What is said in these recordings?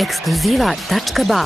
Ekskluziva.ba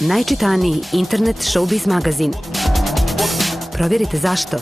Najčitaniji internet showbiz magazin. Provjerite zašto.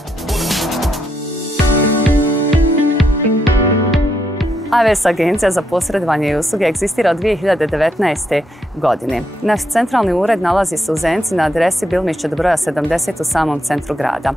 AVS Agencija za posredovanje i usluge eksistira od 2019. godine. Naš centralni ured nalazi se u Zenci na adresi Bilmišće do broja 70 u samom centru grada.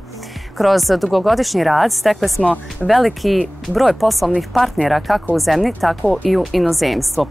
Kroz dugogodišnji rad stekli smo veliki broj poslovnih partnera kako u zemlji, tako i u inozemstvu.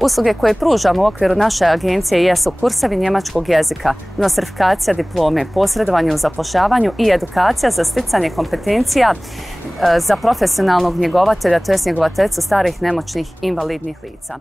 Usluge koje pružamo u okviru naše agencije jesu kursevi njemačkog jezika, nostrifikacija diplome, posredovanje u zapošljavanju i edukacija za sticanje kompetencija e, za profesionalnog njegovatelja, to je njegovateljcu starih nemoćnih invalidnih lica.